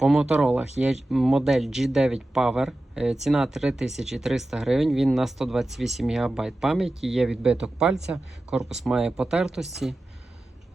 По моторолах є модель G9 Power. е, Ціна 3300 гривень. Він на 128 ГБ пам'яті, є відбиток пальця, корпус має потертості.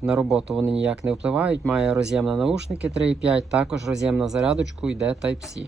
На роботу вони ніяк не впливають. Має роз'єм на наушники 3.5, також роз'єм на зарядочку йде Type-C.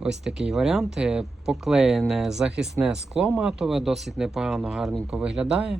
Ось такий варіант. Е, Поклеєне захисне скло матове, досить непогано, гарненько виглядає.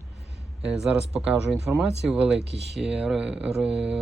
Е, Зараз покажу інформацію. Великий е,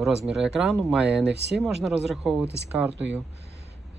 розмір екрану, має NFC, можна розраховуватись картою.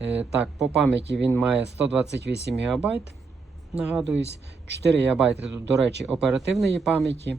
Е, Так, по пам'яті він має 128 ГБ. Нагадуюсь, 4 ГБ тут, до речі, оперативної пам'яті.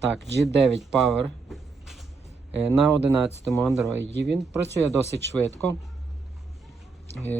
Так, G9 Power на 11 Android. Він працює досить швидко.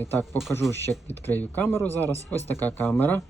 Так, покажу ще відкрию камеру зараз. Ось така камера.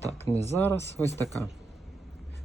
Так, не зараз, ось така.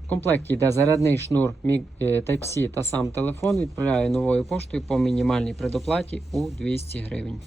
В комплекті йде зарядний шнур е, Type-C та сам телефон. Відправляю новою поштою по мінімальній предоплаті у 200 гривень.